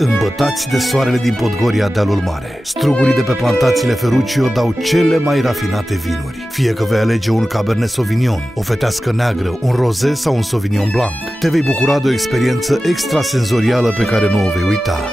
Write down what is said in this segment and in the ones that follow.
îmbătați de soarele din Podgoria dealul mare. Strugurii de pe plantațiile Ferruccio dau cele mai rafinate vinuri. Fie că vei alege un Cabernet Sauvignon, o fetească neagră, un rosé sau un Sauvignon Blanc, te vei bucura de o experiență extrasenzorială pe care nu o vei uita.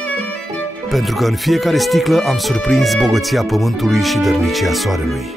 Pentru că în fiecare sticlă am surprins bogăția pământului și dărnicia soarelui.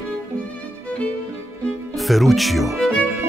Ferruccio,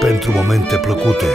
pentru momente plăcute,